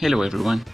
Hello everyone!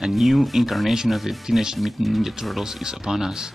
A new incarnation of the Teenage Mutant Ninja Turtles is upon us,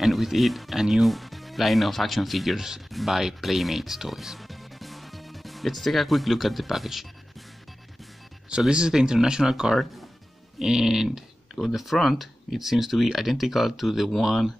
and with it, a new line of action figures by Playmates Toys. Let's take a quick look at the package. So this is the international card, and on the front, it seems to be identical to the one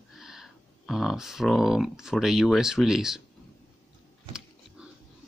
uh, from for the US release.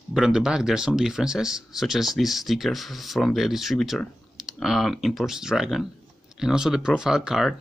But on the back, there are some differences, such as this sticker from the distributor, um, Imports Dragon, and also the profile card.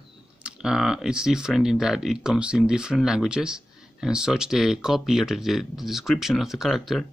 Uh, it's different in that it comes in different languages, and such the copy or the, the description of the character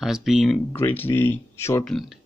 has been greatly shortened.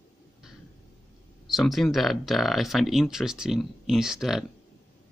Something that uh, I find interesting is that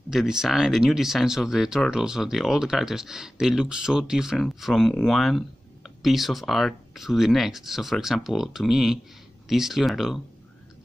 the design, the new designs of the turtles or the all the characters, they look so different from one piece of art to the next. So, for example, to me, this Leonardo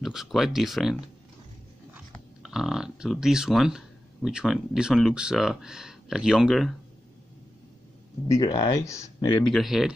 looks quite different uh, to this one. Which one? This one looks uh, like younger, bigger eyes, maybe a bigger head,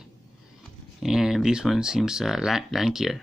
and this one seems uh, lankier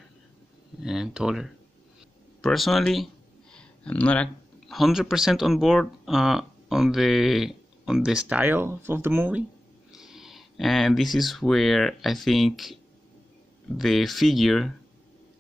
and taller. Personally, I'm not a hundred percent on board uh, on the on the style of the movie, and this is where I think the figure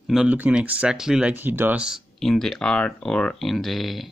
not looking exactly like he does in the art or in the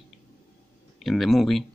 in the movie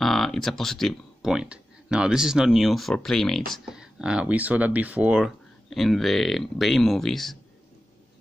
uh, it's a positive point. Now this is not new for playmates. Uh, we saw that before in the bay movies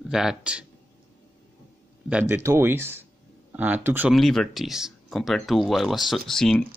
that that the toys uh, took some liberties compared to what was seen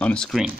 on screen.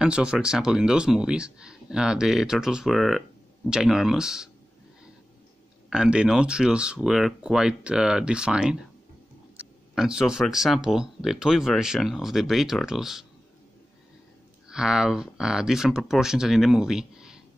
And so for example in those movies uh, the turtles were ginormous and the nostrils were quite uh, defined. And so, for example, the toy version of the Bay Turtles have uh, different proportions than in the movie.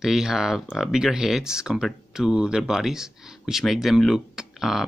They have uh, bigger heads compared to their bodies, which make them look uh,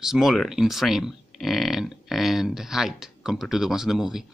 smaller in frame and and height compared to the ones in the movie.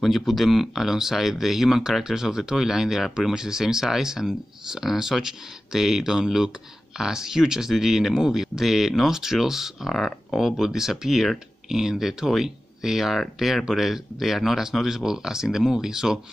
When you put them alongside the human characters of the toy line, they are pretty much the same size, and, and such they don't look as huge as they did in the movie. The nostrils are all but disappeared in the toy. They are there, but uh, they are not as noticeable as in the movie. So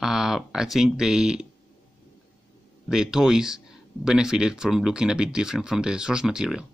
uh, I think they the toys benefited from looking a bit different from the source material.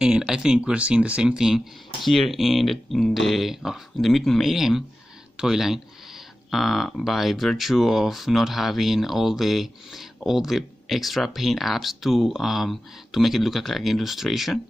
And I think we're seeing the same thing here in the in the, oh, in the Mutant Mayhem toy line. Uh, by virtue of not having all the all the extra paint apps to um, to make it look like an illustration.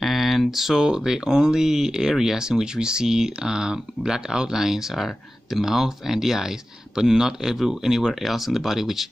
And so the only areas in which we see um, black outlines are the mouth and the eyes but not every anywhere else in the body which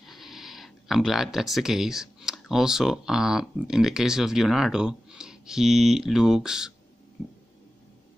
i'm glad that's the case. Also uh, in the case of leonardo he looks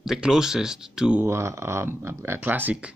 the closest to uh, um, a classic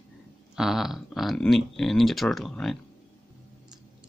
uh, ninja turtle right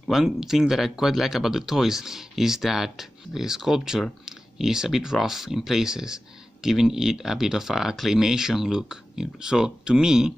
one thing that I quite like about the toys is that the sculpture is a bit rough in places, giving it a bit of a claymation look. So to me,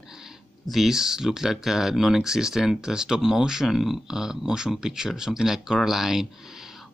this looked like a non-existent uh, stop motion uh, motion picture, something like Coraline,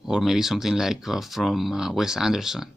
or maybe something like uh, from uh, Wes Anderson.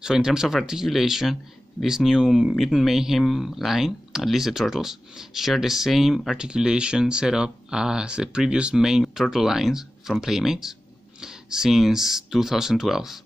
So in terms of articulation, this new Mutant Mayhem line, at least the turtles, share the same articulation setup as the previous main turtle lines from Playmates since 2012.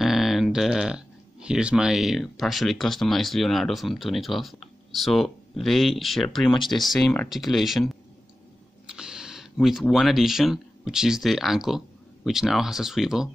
And uh, here's my partially customized Leonardo from 2012. So they share pretty much the same articulation with one addition, which is the ankle, which now has a swivel.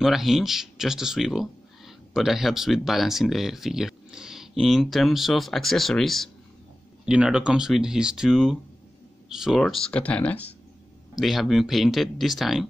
Not a hinge, just a swivel but that helps with balancing the figure. In terms of accessories, Leonardo comes with his two swords, katanas. They have been painted this time.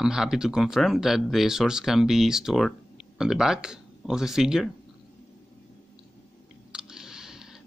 I'm happy to confirm that the swords can be stored on the back of the figure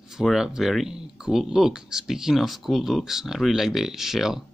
for a very cool look. Speaking of cool looks, I really like the shell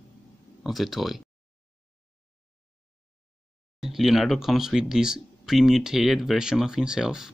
of the toy. Leonardo comes with this pre-mutated version of himself,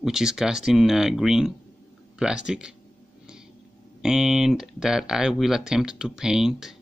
which is cast in uh, green plastic, and that I will attempt to paint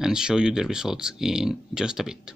and show you the results in just a bit.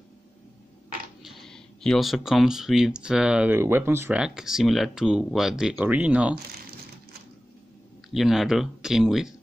He also comes with uh, the weapons rack, similar to what the original Leonardo came with.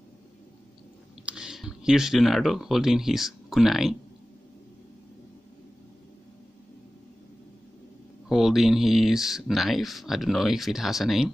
Here's Leonardo holding his kunai, holding his knife. I don't know if it has a name.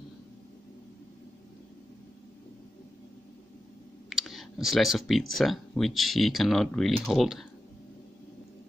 A slice of pizza, which he cannot really hold.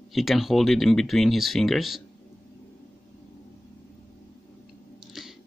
He can hold it in between his fingers.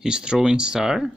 His throwing star,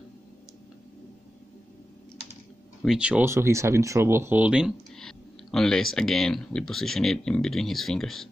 which also he's having trouble holding unless again we position it in between his fingers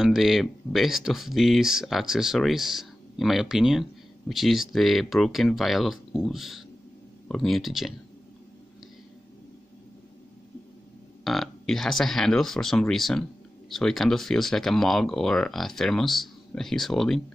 and the best of these accessories in my opinion which is the broken vial of ooze or mutagen. Uh, it has a handle for some reason so it kind of feels like a mug or a thermos that he's holding.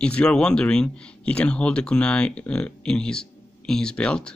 If you are wondering, he can hold the kunai uh, in his in his belt,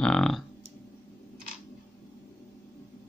uh,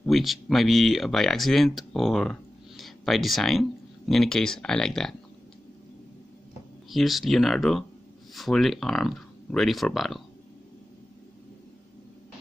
which might be by accident or by design. In any case, I like that. Here's Leonardo, fully armed, ready for battle.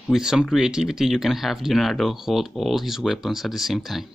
With some creativity, you can have Leonardo hold all his weapons at the same time.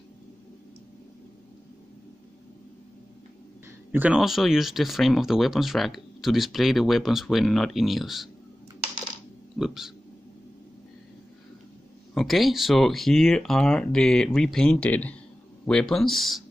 You can also use the frame of the weapons rack to display the weapons when not in use. Whoops. Okay, so here are the repainted weapons.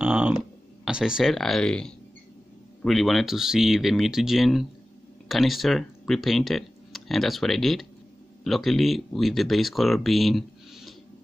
Um, as I said, I really wanted to see the mutagen canister repainted, and that's what I did. Luckily, with the base color being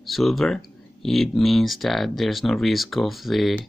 silver, it means that there's no risk of the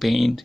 paint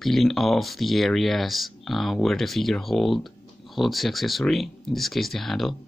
peeling off the areas uh, where the figure hold holds the accessory in this case the handle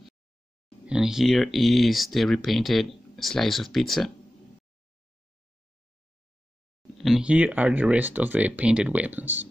and here is the repainted slice of pizza. And here are the rest of the painted weapons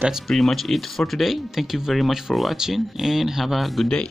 that's pretty much it for today. Thank you very much for watching and have a good day